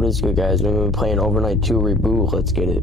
What is good, guys? We've been playing Overnight 2 Reboot. Let's get it.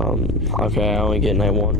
Um, okay, I only get night one.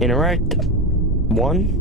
Interact one.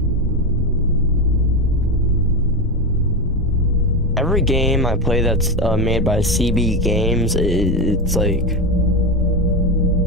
Every game I play that's uh, made by CB Games, it, it's like,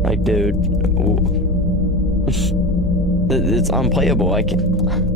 like, dude, it's unplayable. I can't.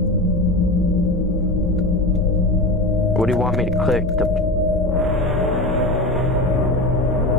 What do you want me to click? To...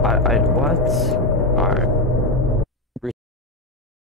I, I, what? Alright.